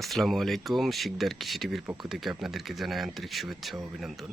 আসসালামু আলাইকুম, শিকদার কৃষি টিভির পক্ষ থেকে আপনাদেরকে জানাই আন্তরিক শুভেচ্ছা ও অভিনন্দন।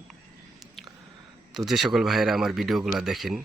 তো যে সকল ভাইয়েরা আমার ভিডিওগুলো দেখেন,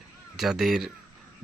যাদের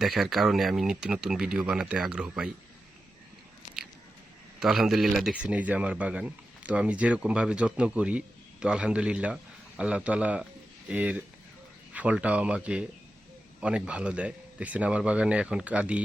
দেখার কারণে আমি নিত্য নতুন ভিডিও বানাতে আগ্রহ পাই, তো আলহামদুলিল্লাহ দেখছেন এই যে আমার বাগান। তো আমি যেরকমভাবে যত্ন করি, তো আলহামদুলিল্লাহ আল্লাহ তালা এর ফলটাও আমাকে অনেক ভালো দেয়। দেখছেন আমার বাগানে এখন কাদি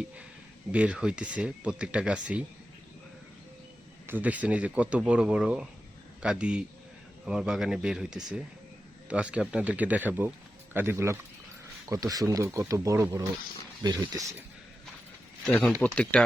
বের হইতেছে প্রত্যেকটা গাছেই। তো দেখছেন এই যে কত বড় বড় কাদি আমার বাগানে বের হইতেছে। তো আজকে আপনাদেরকে দেখাবো কাদিগুলা কত সুন্দর, কত বড় বড় বের হইতেছে। তো এখন প্রত্যেকটা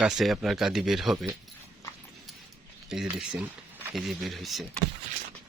গাছে আপনার কাদি বের হবে। এই যে দেখছেন, এই যে বের হয়েছে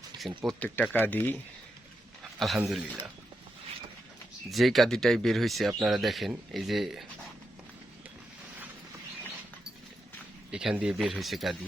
দেখছেন, প্রত্যেকটা কাদি, আলহামদুলিল্লাহ। যেই কাদিটাই বের হয়েছে আপনারা দেখেন, এই যে এখান দিয়ে বের হয়েছে কাদি।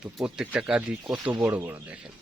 তো প্রত্যেকটা কাদি কত বড় বড়, দেখেন।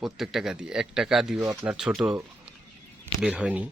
প্রত্যেকটা কাদি। একটা কাদিও আপনার ছোট বের হয়নি।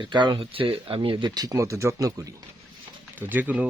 এর কারণ হচ্ছে আমি এদের ঠিক মতো যত্ন করি। তো যে কোনো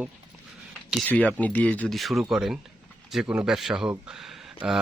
কিছুই আপনি দিয়ে যদি শুরু করেন, যে কোনো ব্যবসা হোক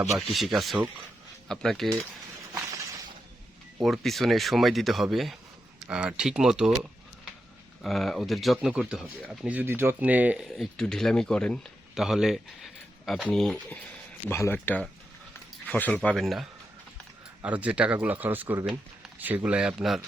বা কৃষিকাজ হোক, আপনাকে ওর পিছনে সময় দিতে হবে। আর ঠিক মতো ওদের যত্ন করতে হবে। আপনি যদি যত্নে একটু ঢিলামি করেন, তাহলে আপনি ভালো একটা ফসল পাবেন না। আর যে টাকাগুলো খরচ করবেন, সেগুলাই আপনার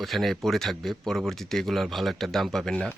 ওখানে পড়ে থাকবে। পরবর্তীতে এগুলোর ভালো একটা দাম পাবেন না।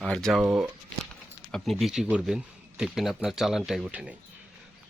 আর যাও, আপনি বিক্রি করবেন, দেখবেন আপনার চালানটাই ওঠে নেই।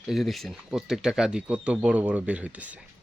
এই যে দেখছেন, প্রত্যেকটা কাদি কত বড় বড় বের হইতেছে।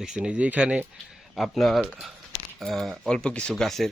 দেখছেন, এই যে এখানে আপনার অল্প কিছু গাছের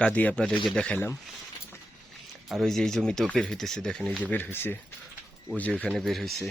কাদি আপনাদেরকে দেখালাম আর ওই যে এই জমিতেও বের হইতেছে, দেখেন, এই যে বের হয়েছে ওই যে ওইখানে বের হয়েছে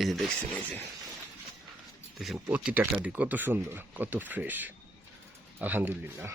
এই যে দেখছেন, এই যে। দেখছেন, প্রতিটা কাদি কত সুন্দর, কত ফ্রেশ আলহামদুলিল্লাহ।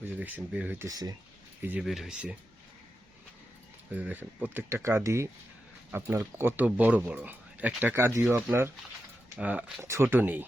ওই যে দেখছেন, বের হইতেছে, এই যে বের হয়েছে দেখেন, প্রত্যেকটা কাদি আপনার কত বড় বড়। একটা কাদিও আপনার ছোট নেই।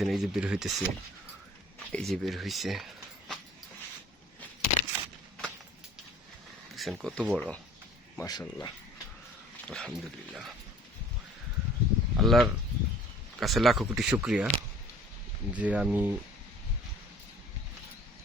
এই যে বের হইতেছে, এই যে বের হইছে। কত বড়। মাশাল্লাহ আলহামদুলিল্লাহ। আল্লাহর কাছে লাখো কোটি শুক্রিয়া যে আমি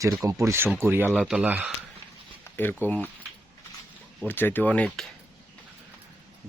যেরকম পরিশ্রম করি, আল্লাহ তালা এরকম ওর চাইতে অনেক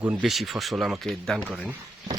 গুণ বেশি ফসল আমাকে দান করেন।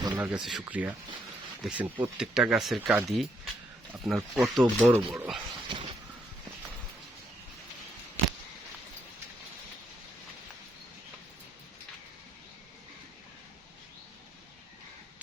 আল্লাহর কাছে শুক্রিয়া। দেখছেন, প্রত্যেকটা গাছের কাদি আপনার কত বড় বড়।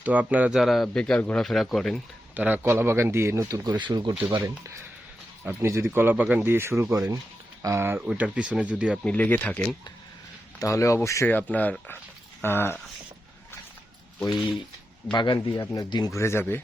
তো আপনারা যারা বেকার ঘোরাফেরা করেন, তারা কলা বাগান দিয়ে নতুন করে শুরু করতে পারেন। আপনি যদি কলা বাগান দিয়ে শুরু করেন, আর ওইটার পিছনে যদি আপনি লেগে থাকেন, তাহলে অবশ্যই আপনার ওই বাগান দিয়ে আপনার দিন ঘুরে যাবে।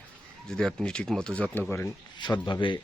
যদি আপনি ঠিকমতো যত্ন করেন, সৎভাবে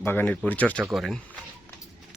বাগানের পরিচর্যা করেন।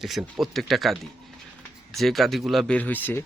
দেখছেন, প্রত্যেকটা কাদি। যে কাদিগুলা বের হয়েছে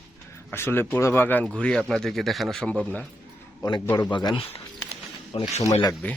আসলে পুরো বাগান ঘুরিয়ে আপনাদেরকে দেখানো সম্ভব না। অনেক বড় বাগান, অনেক সময় লাগবে।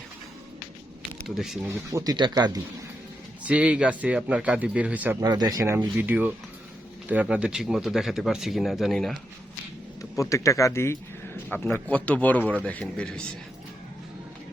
তো দেখছেন, এই যে প্রতিটা কাদি। যেই গাছে আপনার কাদি বের হয়েছে, আপনারা দেখেন, আমি ভিডিও আপনাদের ঠিক মতো দেখাতে পারছি কিনা, জানি না। তো প্রত্যেকটা কাদি আপনার কত বড় বড় দেখেন, বের হয়েছে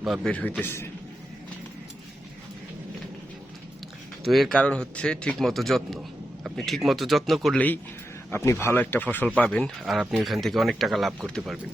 বা বের হইতেছে। তো এর কারণ হচ্ছে ঠিক মতো যত্ন। আপনি ঠিক মতো যত্ন করলেই আপনি ভালো একটা ফসল পাবেন আর আপনি ওখান থেকে অনেক টাকা লাভ করতে পারবেন।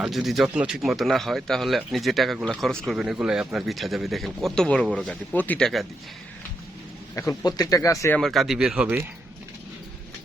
আর যদি যত্ন ঠিক মতো না হয়, তাহলে আপনি যে টাকাগুলো খরচ করবেন, এগুলাই আপনার বৃথা যাবে। দেখেন কত বড় বড় গাদি প্রতি টাকা কাদি এখন প্রত্যেকটা গাছে আমার কাদি বের হবে।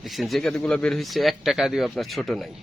দেখছেন, যে কাদিগুলো বের হয়েছে, একটা কাদিও আপনার ছোট নাই।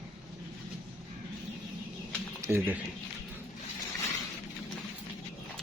এই দেখেন,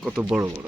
কত বড় বড়।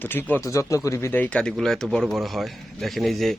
তো ঠিক মতো যত্ন করি বিদায় কাদিগুলো এত বড় বড় হয়। দেখেন, এই যে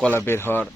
কলা বের হওয়ার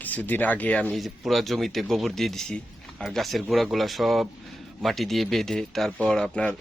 কিছুদিন আগে আমি যে পুরো জমিতে গোবর দিয়ে দিছি। আর গাছের গোড়াগুলা সব মাটি দিয়ে বেঁধে, তারপর আপনার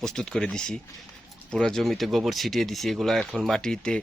প্রস্তুত করে দিছি। পুরো জমিতে গোবর ছিটিয়ে দিছি, এগুলা এখন মাটিতে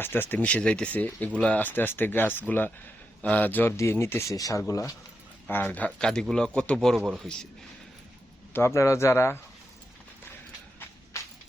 আস্তে আস্তে মিশে যাইতেছে। এগুলা আস্তে আস্তে গাছগুলা জ্বর দিয়ে নিতেছে সারগুলা। আর কাদিগুলা কত বড় বড় হয়েছে তো আপনারা যারা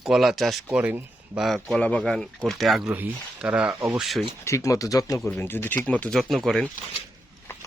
কলা চাষ করেন বা কলা বাগান করতে আগ্রহী, তারা অবশ্যই ঠিকমতো যত্ন করবেন। যদি ঠিকমতো যত্ন করেন,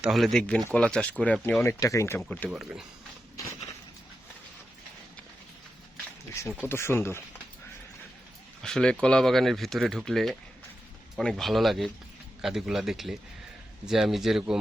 তাহলে দেখবেন কলা চাষ করে আপনি অনেক টাকা ইনকাম করতে পারবেন। দেখছেন, কত সুন্দর। আসলে কলা বাগানের ভিতরে ঢুকলে অনেক ভালো লাগে কাদিগুলা দেখলে, যে আমি যেরকম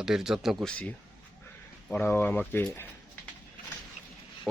ওদের যত্ন করছি, ওরাও আমাকে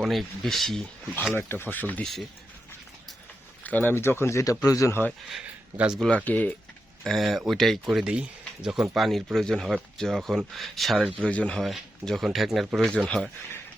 অনেক বেশি ভালো একটা ফসল দিছে। কারণ আমি যখন যেটা প্রয়োজন হয়, গাছগুলাকে ওইটাই করে দিই। যখন পানির প্রয়োজন হয়, যখন সারের প্রয়োজন হয়, যখন ঠেকনার প্রয়োজন হয়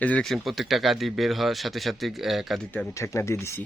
এই যে দেখছেন, প্রত্যেকটা কাদি বের হওয়ার সাথে সাথে কাদিতে আমি ঠেকনা দিয়ে দিছি।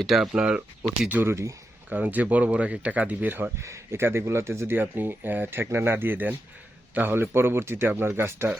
এটা আপনার অতি জরুরি, কারণ যে বড় বড় এক একটা কাদি বের হয়, এই কাদিগুলোতে যদি আপনি ঠেকনা না দিয়ে দেন, তাহলে পরবর্তীতে আপনার গাছটা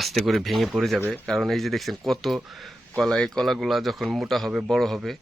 আস্তে করে ভেঙে পড়ে যাবে। কারণ এই যে দেখছেন, কত কলা, এই কলাগুলা যখন মোটা হবে, বড় হবে,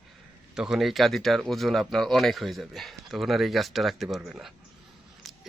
তখন এই কাদিটার ওজন আপনার অনেক হয়ে যাবে। তখন আর এই গাছটা রাখতে পারবে না,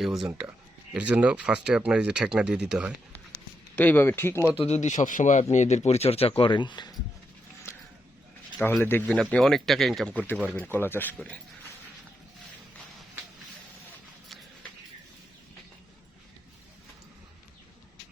এই ওজনটা। এর জন্য ফার্স্টে আপনার এই যে ঠেকনা দিয়ে দিতে হয়। তো এইভাবে ঠিক মতো যদি সবসময় আপনি এদের পরিচর্যা করেন, তাহলে দেখবেন আপনি অনেক টাকা ইনকাম করতে পারবেন কলা চাষ করে।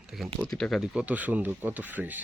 দেখেন প্রতিটা কাদি কত সুন্দর, কত ফ্রেশ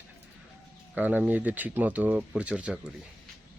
কারণ আমি এদের ঠিক মতো পরিচর্যা করি।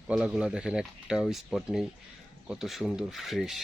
কলাগুলা দেখেন, একটাও স্পট নেই, কত সুন্দর ফ্রেশ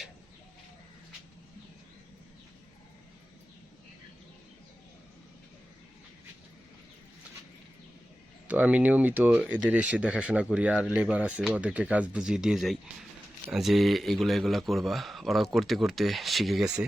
তো আমি নিয়মিত এদের এসে দেখাশোনা করি আর লেবার আছে, ওদেরকে কাজ বুঝিয়ে দিয়ে যাই যে এগুলো এগুলা করবা। ওরা করতে করতে শিখে গেছে,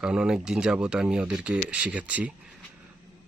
কারণ অনেক দিন যাবত আমি ওদেরকে শেখাচ্ছি।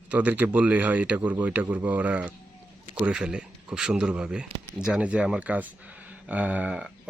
তো ওদেরকে বললেই হয়, এটা করব এটা করব। ওরা করে ফেলে খুব সুন্দরভাবে। জানে যে আমার কাজ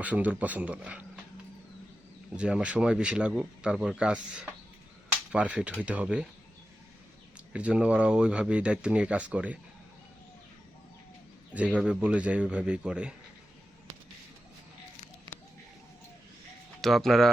অসুন্দর পছন্দ না। যে আমার সময় বেশি লাগুক, তারপর কাজ পারফেক্ট হইতে হবে। এর জন্য ওরা ওইভাবেই দায়িত্ব নিয়ে কাজ করে। যেভাবে বলে যায়, ওইভাবেই করে। তো আপনারা,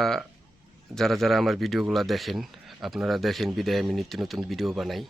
যারা যারা আমার ভিডিওগুলো দেখেন, আপনারা দেখেন বিদায়, আমি নিত্য নতুন ভিডিও বানাই।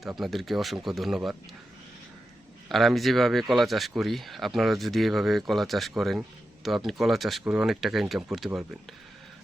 তো আপনাদেরকে অসংখ্য ধন্যবাদ। আর আমি যেভাবে কলা চাষ করি, আপনারা যদি এভাবে কলা চাষ করেন, তো আপনি কলা চাষ করে অনেক টাকা ইনকাম করতে পারবেন।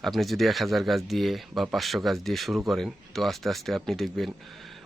আপনি যদি এক হাজার গাছ দিয়ে বা পাঁচশো গাছ দিয়ে শুরু করেন, তো আস্তে আস্তে আপনি দেখবেন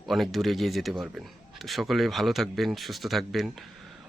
অনেক দূরে এগিয়ে যেতে পারবেন। তো সকলে ভালো থাকবেন, সুস্থ থাকবেন।